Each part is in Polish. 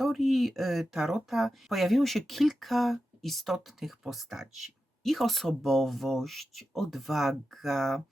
historii y, Tarota pojawiło się kilka istotnych postaci. Ich osobowość, odwaga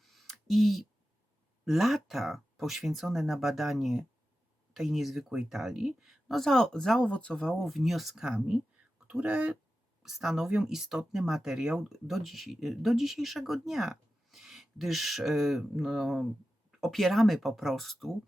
i lata poświęcone na badanie tej niezwykłej talii no, za, zaowocowało wnioskami, które stanowią istotny materiał do, dziś, do dzisiejszego dnia, gdyż y, no, opieramy po prostu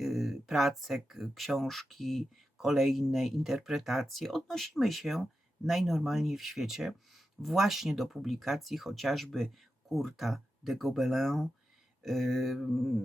y, pracę, książki, kolejne interpretacje, odnosimy się najnormalniej w świecie właśnie do publikacji chociażby Kurta de Gobelin,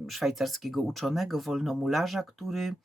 szwajcarskiego uczonego, wolnomularza, który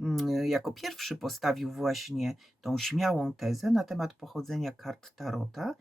mm, jako pierwszy postawił właśnie tą śmiałą tezę na temat pochodzenia kart Tarota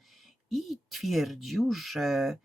i twierdził, że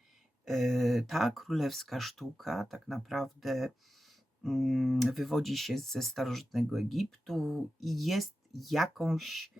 e, ta królewska sztuka tak naprawdę wywodzi się ze starożytnego Egiptu i jest jakąś,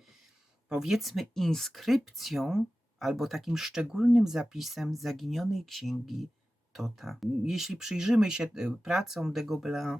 powiedzmy, inskrypcją albo takim szczególnym zapisem zaginionej księgi Tota. Jeśli przyjrzymy się e, pracom de Gobelin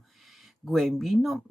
głębiej, no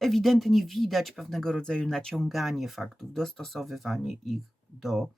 ewidentnie widać pewnego rodzaju naciąganie faktów, dostosowywanie ich do,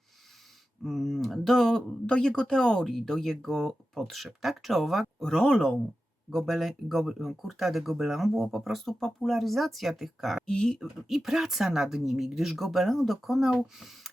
mm, do, do jego teorii, do jego potrzeb. Tak czy owak, rolą Gobele, Gobe, Kurta de Gobelin było po prostu popularyzacja tych kart i, i praca nad nimi, gdyż Gobelin dokonał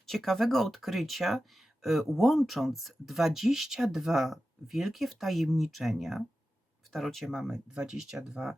ciekawego odkrycia, y, łącząc 22 wielkie wtajemniczenia. W tarocie mamy 22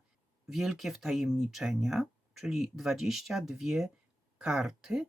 wielkie wtajemniczenia, czyli 22 karty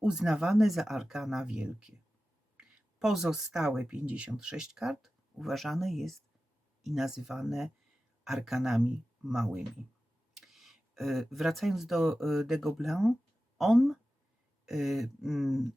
uznawane za arkana wielkie. Pozostałe 56 kart uważane jest i nazywane arkanami małymi. Y, Wracając do y, de Gobelin, on y, mm,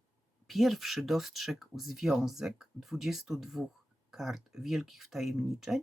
pierwszy dostrzegł związek 22 kart wielkich wtajemniczeń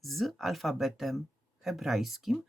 z alfabetem hebrajskim,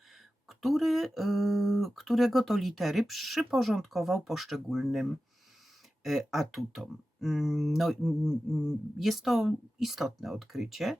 który, którego to litery przyporządkował poszczególnym atutom. Mm, No, jest to istotne odkrycie,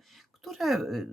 które y,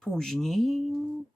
później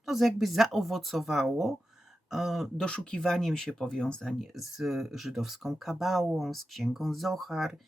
no, jakby zaowocowało e, doszukiwaniem się powiązań z żydowską kabałą, z księgą Zohar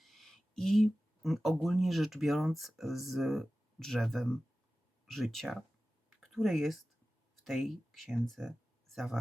i mm, ogólnie rzecz biorąc z drzewem życia, które jest w tej księdze zawarte.